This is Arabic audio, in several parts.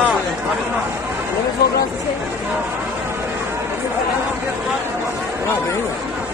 啊？我们说说。那没有。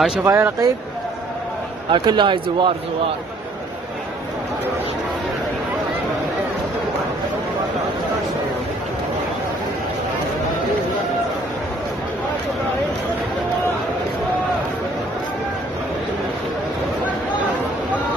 هاي شوف هاي رقيب. هاي كلها هاي زوار زوار.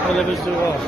هلا بالزوار.